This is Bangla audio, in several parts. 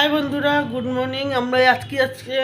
হাই বন্ধুরা গুড মর্নিং আমরা আজকে আজকে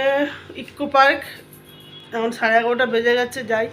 ইকো পার্ক এখন সাড়ে এগারোটা বেজে গেছে, যাই।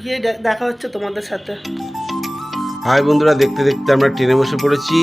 গিয়ে দেখা হচ্ছে তোমাদের সাথে। হাই বন্ধুরা, দেখতে দেখতে আমরা ট্রেনে বসে পড়েছি।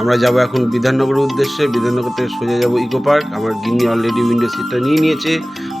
আমরা যাব এখন বিধাননগরের উদ্দেশ্যে। বিধাননগর থেকে সোজা যাব ইকো পার্ক আমার গিন্নি অলরেডি উইন্ডো সিটটা নিয়ে নিয়েছে।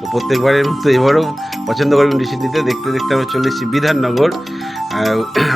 ও প্রত্যেকবারের মতো এবারও পছন্দ করে উইন্ডো সিট দেখতে দেখতে আমরা চলে এসেছি বিধাননগর।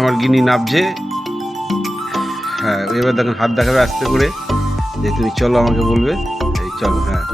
আমার গিন্নি নাবছে হ্যাঁ এবার দেখুন হাত দেখাবে আস্তে করে। যে তুমি চলো আমাকে বলবে, এই চলো হ্যাঁ।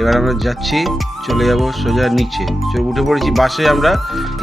এবার আমরা যাচ্ছি, চলে যাব সোজা নিচে। উঠে পড়েছি বাসে আমরা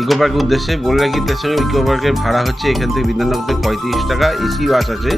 ইকো পার্কের উদ্দেশ্যে। বলে রাখি, তার সঙ্গে ইকো পার্কের ভাড়া হচ্ছে এখান থেকে বিধাননগর থেকে পঁয়ত্রিশ টাকা, এসি বাস আছে।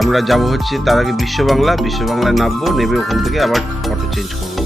আমরা যাব হচ্ছে তার আগে বিশ্ববাংলা। বিশ্ববাংলায় নামবো নেবে ওখান থেকে আবার অটো চেঞ্জ করব।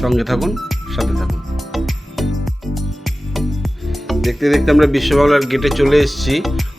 সঙ্গে থাকুন, সাথে থাকুন। দেখতে দেখতে আমরা বিশ্ববাংলার গেটে চলে এসেছি।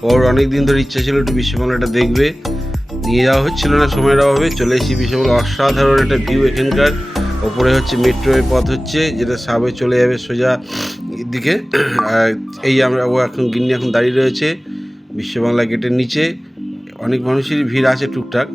ওর অনেক দিন ধরে ইচ্ছা ছিল একটু বিশ্ব বাংলাটা দেখবে। নিয়ে যাওয়া হচ্ছিল না, সময়ের অভাবে চলে এসেছি বিশ্ব বাংলা। অসাধারণ একটা ভিউ এখানকার। ওপরে হচ্ছে মেট্রোয়ের পথ হচ্ছে, যেটা সাবে চলে যাবে সোজা দিকে। এই আমরা, ও এখন গিন্নি এখন দাঁড়িয়ে রয়েছে বিশ্ব বাংলা গেটের নিচে। অনেক মানুষেরই ভিড় আছে টুকটাক।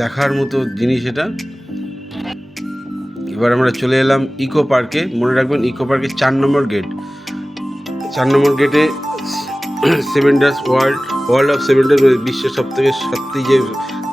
দেখার মতো জিনিস এটা। এবার আমরা চলে এলাম ইকো পার্কে মনে রাখবেন ইকো পার্কের চার নম্বর গেট চার নম্বর গেটে সেভেন ডাস ওয়ার্ল্ড ওয়ার্ল্ড অফ সেভেন বিশ্বের সব থেকে সাতটি যে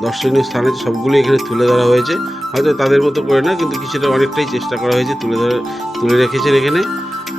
দর্শনীয় স্থান আছে সবগুলো এখানে তুলে ধরা হয়েছে। হয়তো তাদের মতো করে না, কিন্তু কিছুটা অনেকটাই চেষ্টা করা হয়েছে তুলে ধরা, তুলে রেখেছেন এখানে।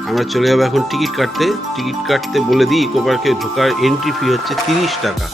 আমরা চলে যাব এখন টিকিট কাটতে। টিকিট কাটতে বলে দিই, ইকো পার্কে ঢোকার এন্ট্রি ফি হচ্ছে তিরিশ টাকা।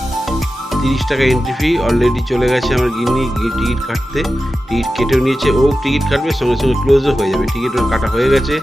তিরিশ টাকা এন্ট্রি ফি অলরেডি চলে গেছে আমার গিন্নি টিকিট কাটতে। টিকিট কেটেও নিয়েছে, ও টিকিট কাটবে, সঙ্গে সঙ্গে ক্লোজও হয়ে যাবে। টিকিট কাটা হয়ে গেছে।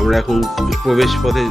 আমরা এখন প্রবেশ পথে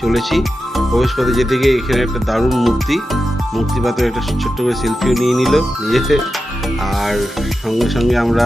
চলেছি। প্রবেশ পথে যেতে গিয়ে এখানে একটা দারুণ মূর্তি মূর্তি পাতে একটা ছোট্ট করে সেলফিও নিয়ে নিল নিজেতে আর সঙ্গে সঙ্গে আমরা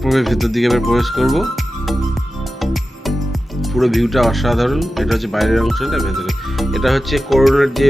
প্রবেশ ভেতর দিকে এবার প্রবেশ করব। পুরো ভিউটা অসাধারণ, এটা হচ্ছে বাইরের অংশ অংশটা ভেতরে। এটা হচ্ছে করোনার যে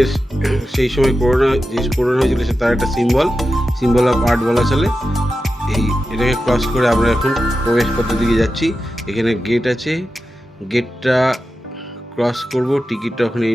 সেই সময় করোনা, যে করোনা হয়েছিল সে তার একটা সিম্বল সিম্বল অফ আর্ট বলা চলে। এই এটাকে ক্রস করে আমরা এখন প্রবেশ পথের দিকে যাচ্ছি। এখানে গেট আছে। গেটটা ক্রস করব টিকিটটা ওখানে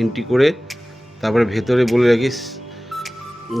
এন্ট্রি করে, তারপরে ভেতরে বলে রাখিস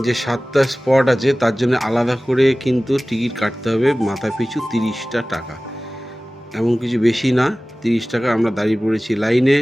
যে সাতটা স্পট আছে, তার জন্য আলাদা করে কিন্তু টিকিট কাটতে হবে, মাথা পিছু তিরিশটা টাকা। এমন কিছু বেশি না, তিরিশ টাকা আমরা দাঁড়িয়ে পড়েছি লাইনে,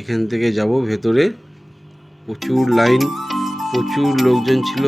এখান থেকে যাব ভেতরে। প্রচুর লাইন, প্রচুর লোকজন ছিল।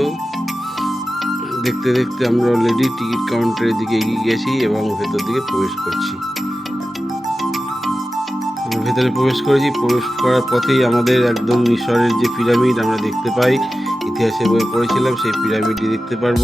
দেখতে দেখতে আমরা অলরেডি টিকিট কাউন্টারের দিকে এগিয়ে গেছি এবং ভেতর দিকে প্রবেশ করছি। ভেতরে প্রবেশ করেছি। প্রবেশ করার পথেই আমাদের একদম মিশরের যে পিরামিড আমরা দেখতে পাই, ইতিহাসে বই পড়েছিলাম, সেই পিরামিডটি দেখতে পারব।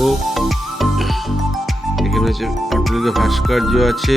এখানে হচ্ছে অটলিকা ভাস্কর্য আছে।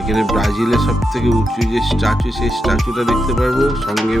এখানে ব্রাজিলের সব থেকে উঁচু যে স্ট্যাচু, সেই স্ট্যাচুটা দেখতে পারব। সঙ্গে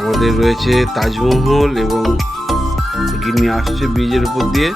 আমাদের রয়েছে তাজমহল এবং গিন্নি আসছে ব্রিজের উপর দিয়ে।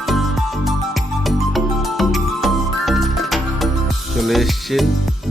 চলে এসছে।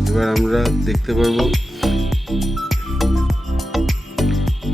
এবার আমরা দেখতে পারব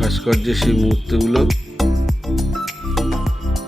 ভাস্কর্যের সেই মুহূর্তগুলো।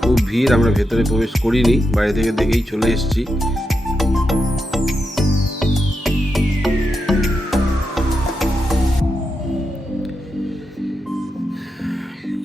খুব ভিড়, আমরা ভেতরে প্রবেশ করিনি, বাইরে থেকে দেখেই চলে এসেছি।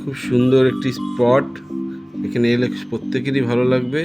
খুব সুন্দর একটি স্পট, এখানে এলে প্রত্যেকেরই ভালো লাগবে।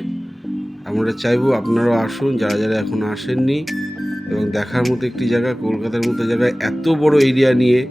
আমরা চাইব আপনারাও আসুন, যারা যারা এখন আসেননি, এবং দেখার মতো একটি জায়গা, কলকাতার মতো জায়গায় এত বড় এরিয়া নিয়ে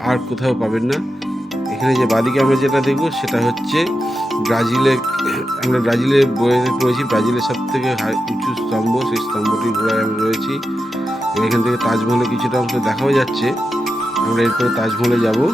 আর কোথাও পাবেন না। এখানে যে বাদিকে আমরা যেটা দেখব, সেটা হচ্ছে ব্রাজিলে, আমরা ব্রাজিলের বইয়ে পড়েছি ব্রাজিলের সব থেকে উঁচু স্তম্ভ, সেই স্তম্ভটির গোড়ায় আমরা রয়েছি। এখান থেকে তাজমহলে কিছুটা অংশ দেখাও যাচ্ছে। আমরা এরপরে তাজমহলে যাব।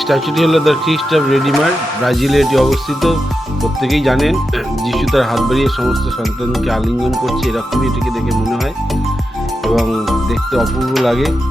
স্ট্যাচুটি হলো দ্য খ্রিস্ট অফ রেডিমার। ব্রাজিলে এটি অবস্থিত। প্রত্যেকেই জানেন, যিশু তার হাত বাড়িয়ে সমস্ত সন্তানকে আলিঙ্গন করছে, এরকমই এটিকে দেখে মনে হয়। এবং দেখতে অপূর্ব লাগে।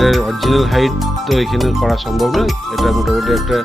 এটার অরিজিনাল হাইট তো এখানে করা সম্ভব নয়। এটা মোটামুটি একটা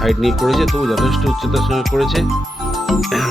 হাইট নিয়ে করেছে, তবু যথেষ্ট উচ্চতার সঙ্গে করেছে।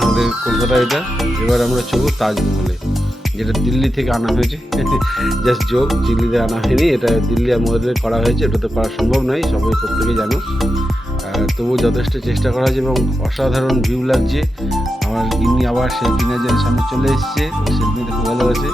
আমাদের কলকাতা এটা। এবার আমরা চলবো তাজমহলে, যেটা দিল্লি থেকে আনা হয়েছে। জাস্ট যোগ দিল্লিতে আনা হয়নি। এটা দিল্লি আর আমাদের করা হয়েছে। এটা তো করা সম্ভব নয়, সবাই প্রত্যেকেই জানো। তবুও যথেষ্ট চেষ্টা করা হয়েছে এবং অসাধারণ ভিউ লাগছে। আমার গিন্নি আবার সেলফি নেওয়ার জন্য সামনে চলে এসছে সেলফি দেখে ভালোবাসে।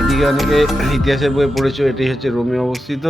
এদিকে অনেকে ইতিহাসের বই পড়েছো এটি হচ্ছে রোমে অবস্থিত।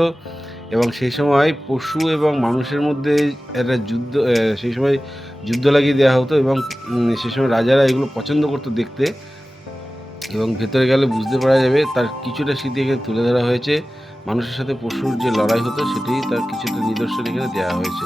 এবং সেই সময় পশু এবং মানুষের মধ্যে একটা যুদ্ধ সেই সময় যুদ্ধ লাগিয়ে দেওয়া হতো এবং সেই সময় রাজারা এগুলো পছন্দ করতো দেখতে। এবং ভেতরে গেলে বুঝতে পারা যাবে তার কিছুটা স্মৃতি এখানে তুলে ধরা হয়েছে। মানুষের সাথে পশুর যে লড়াই হতো, সেটি তার কিছুটা নিদর্শন এখানে দেওয়া হয়েছে।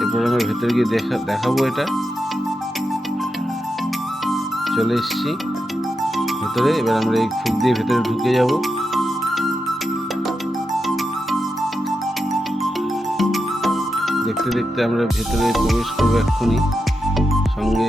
এরপর আমরা ভেতরে গিয়ে দেখা, দেখাবো এটা। চলে এসেছি ভেতরে, এবার আমরা এই ফুক দিয়ে ভেতরে ঢুকে যাব। দেখতে দেখতে আমরা ভেতরে প্রবেশ করব এক্ষুনি। সঙ্গে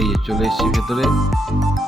এই চলে এসেছি ভেতরে।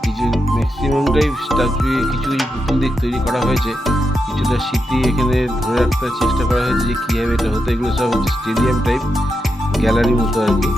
কিছু ম্যাক্সিমামটাই স্ট্যাচু কিছু কিছু পুতুল দিক তৈরি করা হয়েছে। কিছুটা স্মৃতি এখানে ধরে রাখতে চেষ্টা করা হয়েছে যে কীভাবে এটা হতো। এগুলো সব হচ্ছে স্টেডিয়াম টাইপ গ্যালারি মতো আর কি।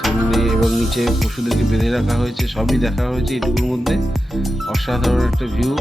সামনে এবং নিচে পশুদেরকে বেঁধে রাখা হয়েছে, সবই দেখা হয়েছে এটুকুর মধ্যে। অসাধারণ একটা ভিউ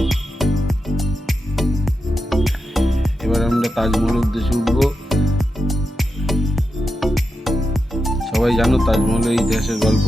এবার আমরা তাজমহলের উদ্দেশ্যে উঠবো। সবাই জানো তাজমহলের ইতিহাসের গল্প।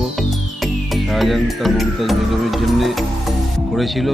শাহজাহান তার মমতাজ বেগমের জন্যে করেছিল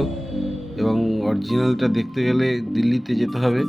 এবং অরিজিনালটা দেখতে গেলে দিল্লিতে যেতে হবে।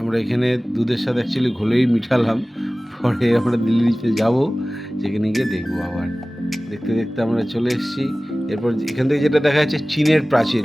আমরা এখানে দুধের সাথে অ্যাকচুয়ালি ঘোলেই মিঠালাম। পরে আমরা দিল্লিতে যাব, সেখানে গিয়ে দেখব আবার। দেখতে দেখতে আমরা চলে এসেছি। এরপর এখান থেকে যেটা দেখা যাচ্ছে চীনের প্রাচীর।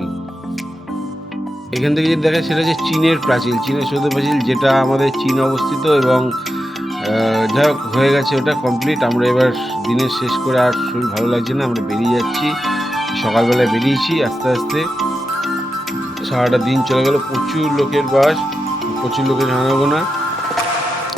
এখান থেকে যেটা দেখা সেটা হচ্ছে চীনের প্রাচীর। চীনের সৌধ প্রাচীর যেটা আমাদের চীন অবস্থিত এবং যাই হোক, হয়ে গেছে ওটা কমপ্লিট আমরা এবার দিনের শেষ করে আর শরীর ভালো লাগছে না, আমরা বেরিয়ে যাচ্ছি। সকালবেলায় বেরিয়েছি আস্তে আস্তে। সারাটা দিন চলে গেল, প্রচুর লোকের বাস, প্রচুর লোকের জানাব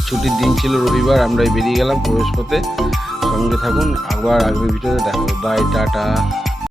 ছুটির দিন ছিল রবিবার, আমরাই বেরিয়ে গেলাম প্রবেশ পথে সঙ্গে থাকুন, আবার আগামী ভিডিওতে দেখা বাই টাটা।